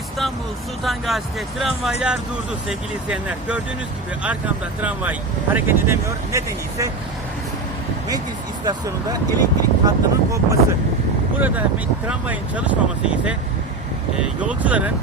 İstanbul Sultan Gazi'de tramvaylar durdu sevgili izleyenler. Gördüğünüz gibi arkamda tramvay hareket edemiyor. Nedeni ise Metris istasyonunda elektrik hattının kopması. Burada tramvayın çalışmaması ise e, yolcuların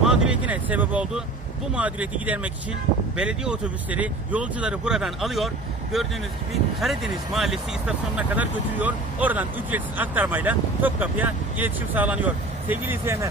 mağduriyetine sebep oldu. Bu mağduriyeti gidermek için belediye otobüsleri yolcuları buradan alıyor. Gördüğünüz gibi Karadeniz Mahallesi istasyonuna kadar götürüyor. Oradan ücretsiz aktarmayla Topkapı'ya iletişim sağlanıyor. Sevgili izleyenler,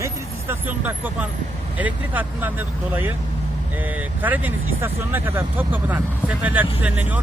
Metris istasyonunda kopan elektrik hattından dolayı e, Karadeniz istasyonuna kadar Topkapı'dan seferler düzenleniyor.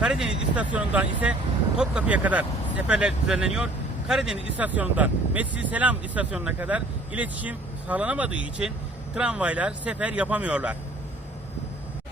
Karadeniz istasyonundan ise Topkapı'ya kadar seferler düzenleniyor. Karadeniz istasyonundan Mescid-i Selam istasyonuna kadar iletişim sağlanamadığı için tramvaylar sefer yapamıyorlar.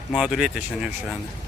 Mağduriyet yaşanıyor şu anda.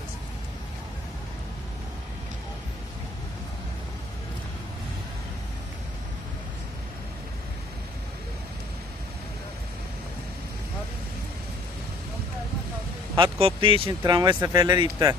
Hat koptuğu için tramvay seferleri iptal.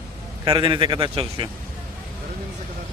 Karadeniz'e kadar çalışıyor. Karadeniz'e kadar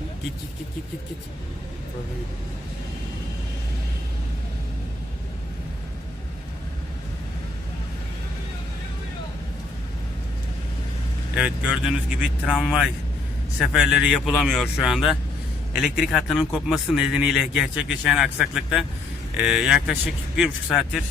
mı? Git git git git git git. Evet gördüğünüz gibi tramvay seferleri yapılamıyor şu anda. Elektrik hattının kopması nedeniyle gerçekleşen aksaklıkta e, yaklaşık bir buçuk saattir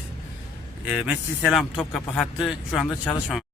e, Mescid-i Selam Topkapı hattı şu anda çalışmıyor.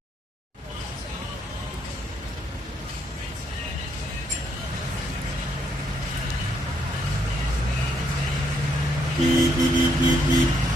ねえねえねえねえねえ。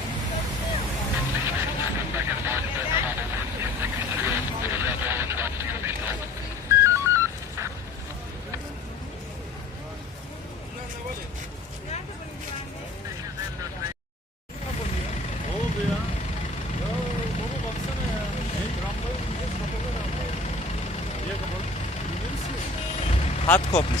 Hat kopmuş.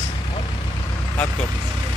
Hat kopmuş.